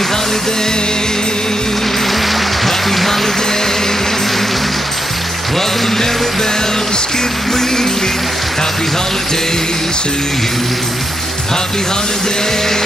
Happy holiday, happy holiday. While the merry bells keep ringing, happy holiday to you. Happy holiday,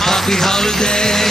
happy holiday.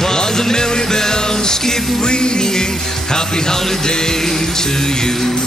While the merry bells keep ringing, happy holiday to you.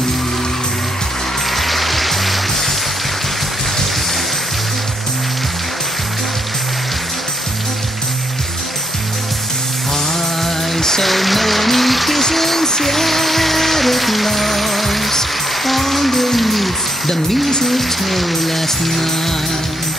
Saw many kisses shattered lost underneath the mistletoe last night.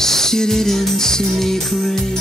She didn't see me creep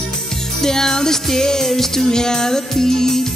down the stairs to have a peep.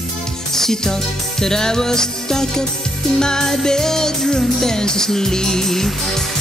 She thought that I was stuck up in my bedroom fast asleep.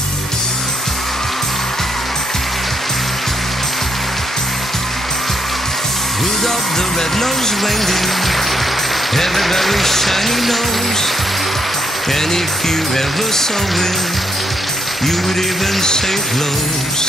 Rudolph the red-nosed reindeer have a very shiny nose. And if you ever saw it, you would even say it glows.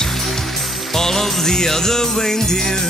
All of the other reindeer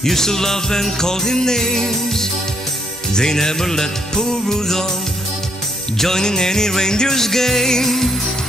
used to love and call him names. They never let poor Rudolph join in any reindeer's game.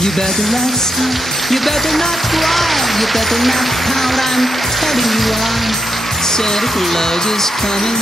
You better not sigh, you better not cry, you better not pout, I'm telling you why. Santa Claus is coming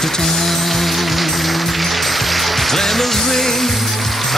to town. Clamours ring,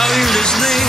are you listening?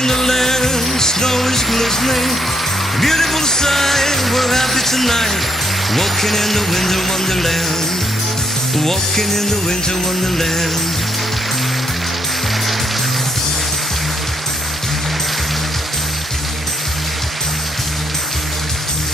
In the land, snow is glistening. Beautiful sight, we're happy tonight. Walking in the winter wonderland. Walking in the winter wonderland.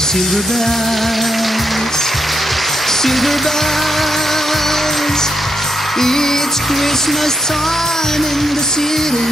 Silver bells, silver bells. It's Christmas time in the city.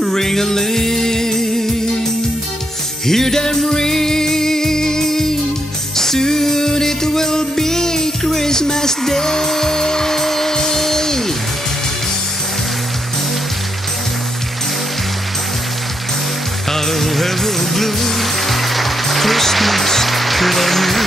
Ring a ling, hear them ring. Soon it will be Christmas Day. A blue Christmas without you.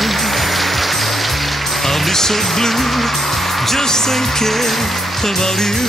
I'll be so blue just thinking about you.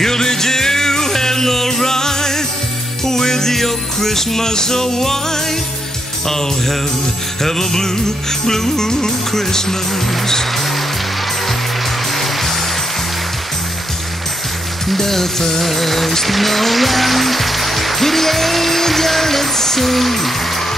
You'll be Jew and alright with your Christmas white. I'll have have a blue, blue Christmas. The first Noel with the angel let's sing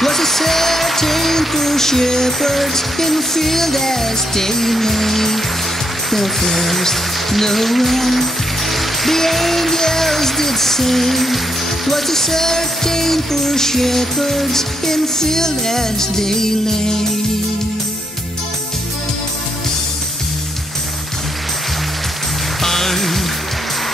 was a certain poor shepherds in the field as they lay. The first Noel the angels did sing was a certain poor shepherds in the field as they lay.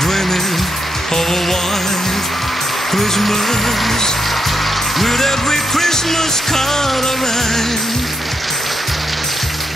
Dreaming of a white Christmas with every Christmas card write.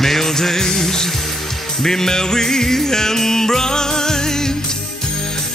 May your days be merry and bright,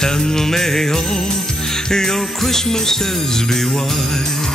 and may all your Christmases be white.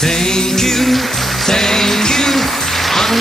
Thank you, thank you,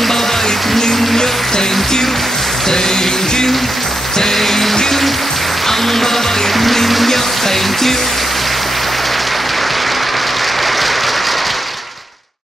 bao bay nhưng nhớ. Thành you thành you.